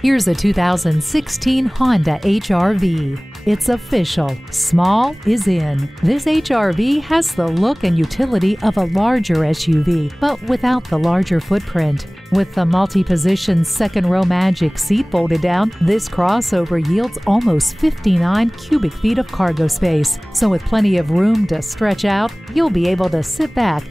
Here's a 2016 Honda HRV. It's official. Small is in. This HRV has the look and utility of a larger SUV, but without the larger footprint. With the multi-position second row magic seat folded down, this crossover yields almost 59 cubic feet of cargo space. So with plenty of room to stretch out, you'll be able to sit back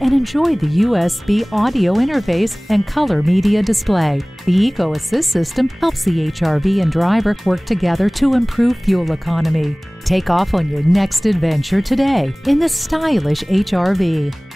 and enjoy the USB audio interface and color media display. The Eco Assist system helps the HRV and driver work together to improve fuel economy. Take off on your next adventure today in the stylish HRV.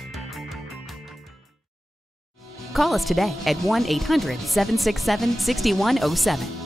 Call us today at 1 800 767 6107.